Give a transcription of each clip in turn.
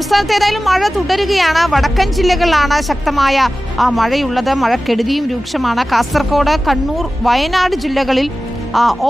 സംസ്ഥാനത്ത് ഏതായാലും മഴ തുടരുകയാണ്. വടക്കൻ ജില്ലകളിലാണ് ശക്തമായ ആ, മഴയുള്ളത്. മഴക്കെടുതിയും രൂക്ഷമാണ്. കാസർഗോഡ് കണ്ണൂർ വയനാട് ജില്ലകളിൽ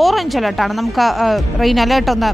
ഓറഞ്ച് അലേർട്ടാണ്. നമുക്ക് റെയിൻ അലേർട്ട് ഒന്ന്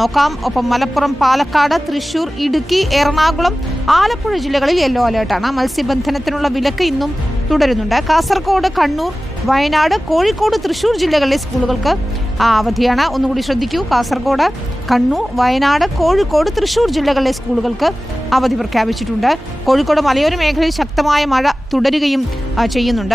നോക്കാം. ഒപ്പം മലപ്പുറം പാലക്കാട് തൃശൂർ ഇടുക്കി എറണാകുളം ആലപ്പുഴ ജില്ലകളിൽ യെല്ലോ അലേർട്ടാണ്. മത്സ്യബന്ധനത്തിനുള്ള വിലക്ക് ഇന്നും തുടരുന്നുണ്ട്. കാസർഗോഡ് കണ്ണൂർ വയനാട് കോഴിക്കോട് തൃശൂർ ജില്ലകളിലെ സ്കൂളുകൾക്ക് ആ, അവധിയാണ്. ഒന്നുകൂടി ശ്രദ്ധിക്കൂ. കാസർഗോഡ് കണ്ണൂർ വയനാട് കോഴിക്കോട് തൃശൂർ ജില്ലകളിലെ സ്കൂളുകൾക്ക് അവധി പ്രഖ്യാപിച്ചിട്ടുണ്ട്. കോഴിക്കോട് മലയോര മേഖലയിൽ ശക്തമായ മഴ തുടരുകയും ചെയ്യുന്നുണ്ട്.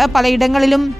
പലയിടങ്ങളിലും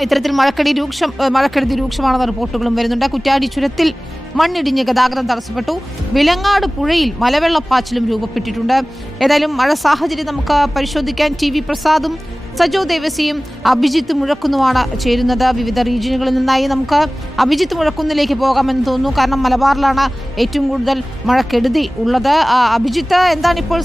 ഇത്തരത്തിൽ മഴക്കെടി രൂക്ഷം മഴക്കെടുതി രൂക്ഷമാണെന്ന റിപ്പോർട്ടുകളും വരുന്നുണ്ട്. കുറ്റാടി ചുരത്തിൽ മണ്ണിടിഞ്ഞ് ഗതാഗതം തടസ്സപ്പെട്ടു. വിലങ്ങാട് പുഴയിൽ മലവെള്ളപ്പാച്ചിലും രൂപപ്പെട്ടിട്ടുണ്ട്. ഏതായാലും മഴ സാഹചര്യം നമുക്ക് പരിശോധിക്കാൻ ടി വി പ്രസാദും സജോ ദേവസിയും അഭിജിത്ത് മുഴക്കുന്നുമാണ് ചേരുന്നത്. വിവിധ റീജിയനുകളിൽ നിന്നായി നമുക്ക് അഭിജിത്ത് മുഴക്കുന്നിലേക്ക് പോകാമെന്ന് തോന്നുന്നു. കാരണം മലബാറിലാണ് ഏറ്റവും കൂടുതൽ മഴക്കെടുതി ഉള്ളത്. അഭിജിത്ത് എന്താണ് ഇപ്പോൾ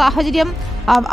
സാഹചര്യം?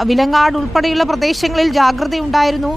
വിലങ്ങാട് ഉൾപ്പെടെയുള്ള പ്രദേശങ്ങളിൽ ജാഗ്രതയുണ്ടായിരുന്നു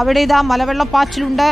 അവിടെ ഇതാ മലവെള്ളപ്പാച്ചിലുണ്ട്.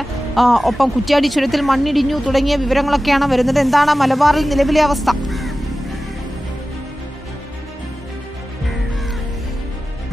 ഒപ്പം കുറ്റ്യാടി ചുരത്തിൽ മണ്ണിടിഞ്ഞു തുടങ്ങിയ വിവരങ്ങളൊക്കെയാണ് വരുന്നത്. എന്താണ് മലബാറിൽ നിലവിലെ അവസ്ഥ?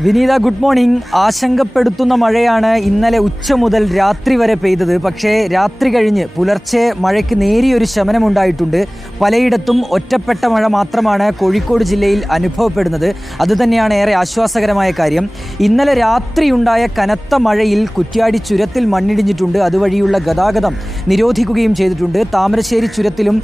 Vineetha good morning. ആശങ്കപ്പെടുത്തുന്ന മഴയാണ് ഇന്നലെ ഉച്ച മുതൽ രാത്രി വരെ പെയ്തത്. പക്ഷേ രാത്രി കഴിഞ്ഞ് പുലർച്ചെ മഴയ്ക്ക് നേരിയൊരു ശമനമുണ്ടായിട്ടുണ്ട്. പലയിടത്തും ഒറ്റപ്പെട്ട മഴ മാത്രമാണ് കോഴിക്കോട് ജില്ലയിൽ അനുഭവപ്പെടുന്നത്. അതുതന്നെയാണ് ഏറെ ആശ്വാസകരമായ കാര്യം. ഇന്നലെ രാത്രിയുണ്ടായ കനത്ത മഴയിൽ കുറ്റ്യാടി ചുരത്തിൽ മണ്ണിടിഞ്ഞിട്ടുണ്ട്. അതുവഴിയുള്ള ഗതാഗതം നിരോധിക്കുകയും ചെയ്തിട്ടുണ്ട്. താമരശ്ശേരി ചുരത്തിലും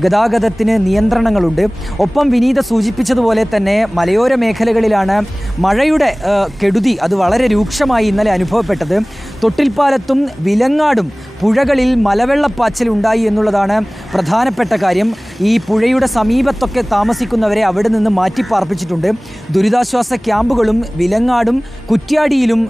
ഗതാഗതത്തിന് നിയന്ത്രണങ്ങളുണ്ട്. ഒപ്പം വിനീത സൂചിപ്പിച്ചതുപോലെ തന്നെ മലയോര മേഖലകളിലാണ് മഴയുടെ കെടുതി അത് വളരെ രൂക്ഷമായി ഇന്നലെ അനുഭവപ്പെട്ടത്. തൊട്ടിൽപ്പാലത്തും വിലങ്ങാടും പുഴകളിൽ മലവെള്ളപ്പാച്ചിൽ ഉണ്ടായി എന്നുള്ളതാണ് പ്രധാനപ്പെട്ട കാര്യം. ഈ പുഴയുടെ സമീപത്തൊക്കെ താമസിക്കുന്നവരെ അവിടെ നിന്ന് മാറ്റിപ്പാർപ്പിച്ചിട്ടുണ്ട്. ദുരിതാശ്വാസ ക്യാമ്പുകളും വിലങ്ങാടും കുറ്റ്യാടിയിലും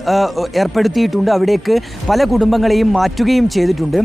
ഏർപ്പെടുത്തിയിട്ടുണ്ട്. അവിടേക്ക് പല കുടുംബങ്ങളെയും മാറ്റുകയും ചെയ്തിട്ടുണ്ട്.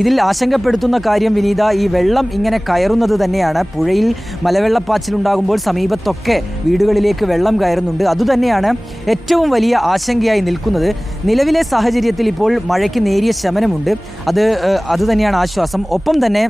ഇതിൽ ആശങ്കപ്പെടുത്തുന്ന കാര്യം വിനീത ഈ വെള്ളം ഇങ്ങനെ കയറുന്നത് തന്നെയാണ്. പുഴയിൽ മലവെള്ളപ്പാച്ചിലുണ്ടാകുമ്പോൾ സമീപത്തൊക്കെ വീടുകളിലേക്ക് വെള്ളം കയറുന്നുണ്ട്. അതുതന്നെയാണ് ഏറ്റവും വലിയ ആശങ്കയായി നിൽക്കുന്നത്. നിലവിലെ സാഹചര്യത്തിൽ ഇപ്പോൾ മഴയ്ക്ക് നേരിയ ശമനമുണ്ട്. അത് അത് തന്നെയാണ് ആശ്വാസം. ഒപ്പം തന്നെ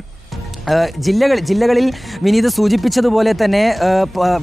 ജില്ലകൾ ജില്ലകളിൽ വിനീത് സൂചിപ്പിച്ചതുപോലെ തന്നെ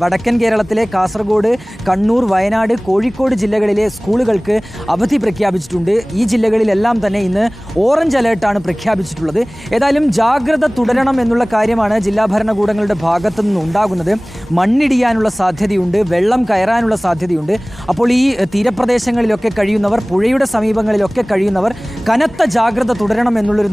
വടക്കൻ കേരളത്തിലെ കാസർഗോഡ് കണ്ണൂർ വയനാട് കോഴിക്കോട് ജില്ലകളിലെ സ്കൂളുകൾക്ക് അവധി പ്രഖ്യാപിച്ചിട്ടുണ്ട്. ഈ ജില്ലകളിലെല്ലാം തന്നെ ഇന്ന് ഓറഞ്ച് അലേർട്ടാണ് പ്രഖ്യാപിച്ചിട്ടുള്ളത്. ഏതായാലും ജാഗ്രത തുടരണം എന്നുള്ള കാര്യമാണ് ജില്ലാ ഭരണകൂടങ്ങളുടെ ഭാഗത്തു നിന്ന് ഉണ്ടാകുന്നത്. മണ്ണിടിയാനുള്ള സാധ്യതയുണ്ട് വെള്ളം കയറാനുള്ള സാധ്യതയുണ്ട്. അപ്പോൾ ഈ തീരപ്രദേശങ്ങളിലൊക്കെ കഴിയുന്നവർ പുഴയുടെ സമീപങ്ങളിലൊക്കെ കഴിയുന്നവർ കനത്ത ജാഗ്രത തുടരണം എന്നുള്ളൊരു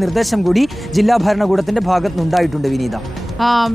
നിർദ്ദേശം കൂടി ജില്ലാ ഭരണകൂടത്തിന്റെ ഭാഗത്തു നിന്നുണ്ടായിട്ടുണ്ട് വിനീത.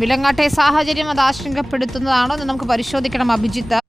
വിലങ്ങാട്ടെ സാഹചര്യം അത് ആശങ്കപ്പെടുത്തുന്നതാണോ എന്ന് നമുക്ക് പരിശോധിക്കണം അഭിജിത്ത്.